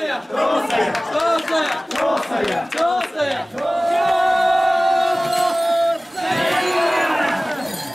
Rosalia! Rosalia! Rosalia! Rosalia!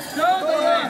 Rosalia!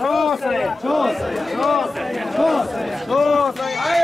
Rosalia! Rosalia! Rosalia! Rosalia! Rosalia!